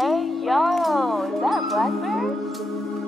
Hey, yo, is that Blackbear?